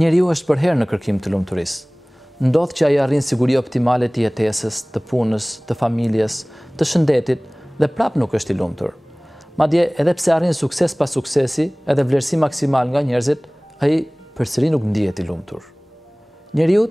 Njeriu është përherë në kërkim të lumturisë. Ndodh që ai arrin siguri optimale të jetesës, të punës, të familjes, të shëndetit dhe prapë nuk është i lumtur. Madje edhe pse arrin sukses pas suksesi, edhe vlerësim maksimal nga njerëzit, ai përsëri nuk ndihet i lumtur. Njeriu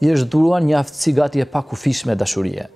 i është dhuruar një aftësi gati e pakufishme dashurie.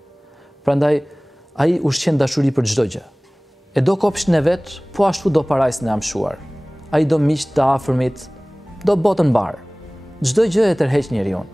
Prandaj, ai ushqen dashuri për çdo gjë. E do kopshin e vet, po ashtu do parajsën e amshuar. Ai do miqtë, të afërmit, do botën mbarë. Çdo gjë e tërheq njeriun,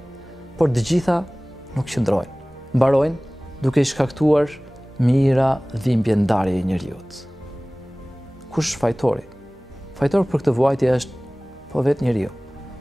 por të gjitha nuk qëndrojnë. Mbarojnë duke i shkaktuar mijëra dhimbje ndarjeje njeriut. Kush fajtori? Fajtor për këtë vuajtje është po vetë njeriu.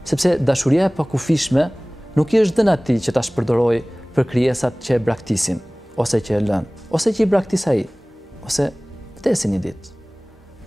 Sepse dashuria e pakufishme nuk i është dhënë atij që ta shpërdorojë për krijesat që e braktisin, ose që e lënë, ose që i braktis ai, ose vdesin një ditë.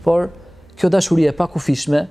Por kjo dashuri e pakufishme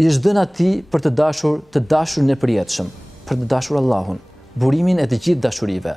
i është dhënë atij për të dashur të dashurin e përjetshëm, për të dashur Allahun, burimin e të gjitha dashurive.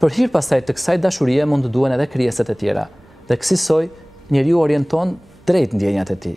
Për hir pastaj të kësaj dashurie mund të duhen edhe krijesat e tjera. Dhe kësisoj njeriu orienton drejt ndjenjat e tij,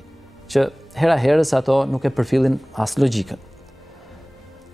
që hera herës ato nuk e përfillin as logjikën.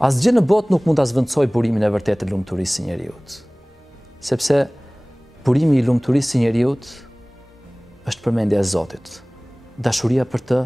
Asgjë në botë nuk mund ta zvendësojë burimin e vërtetë të lumturisë së njeriut. Sepse burimi i lumturisë së njeriut është përmendja e Zotit, dashuria për të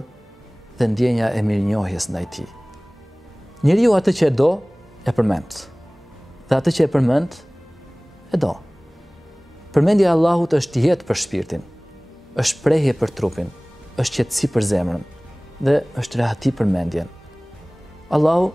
dhe ndjenja e mirënjohjes ndaj tij. Njeriu atë që e do, e përmend. Dhe atë që e përmend, e do. Përmendja e Allahut është jetë për shpirtin. Është prehje për trupin, është qetësi për zemrën dhe është rehati për mendjen. Allahu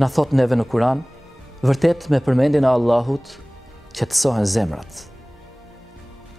na thotë neve në Kur'an, vërtet me përmendjen e Allahut qetësohen zemrat.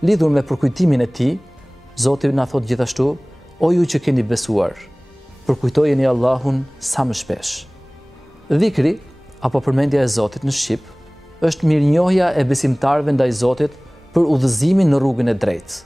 Lidhur me përkujtimin e Tij, Zoti na thotë gjithashtu, o ju që keni besuar, përkujtojeni Allahun sa më shpesh. Dhikri apo përmendja e Zotit në shqip është mirënjohja e besimtarëve ndaj Zotit për udhëzimin në rrugën e drejtë.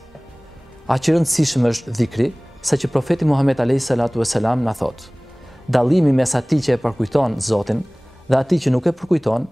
Aq i rëndësishëm është dhikri, sa që profeti Muhammed alejhi salatu ve selam na thotë: Dallimi mes atij që e përkujton Zotin dhe atij që nuk e përkujton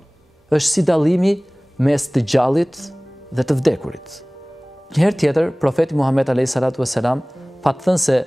është si dallimi mes të gjallit dhe të vdekurit. Një herë tjetër, profeti Muhammed alejhi salatu ve selam pat thënë se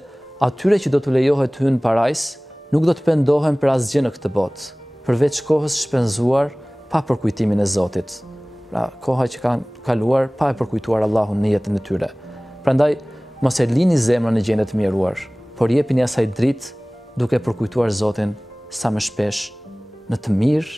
atyre që do t'u lejohet të hyjnë në parajsë Nuk do të pendohen për asgjë në këtë botë, përveç kohës shpenzuar pa përkujtimin e Zotit. Pra, koha që kanë kaluar pa e përkujtuar Allahun në jetën e tyre. Prandaj, mos e lini zemrën në gjendje të mjeruar, por jepini asaj dritë duke përkujtuar Zotin sa më shpesh në të mirë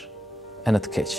e në të keq.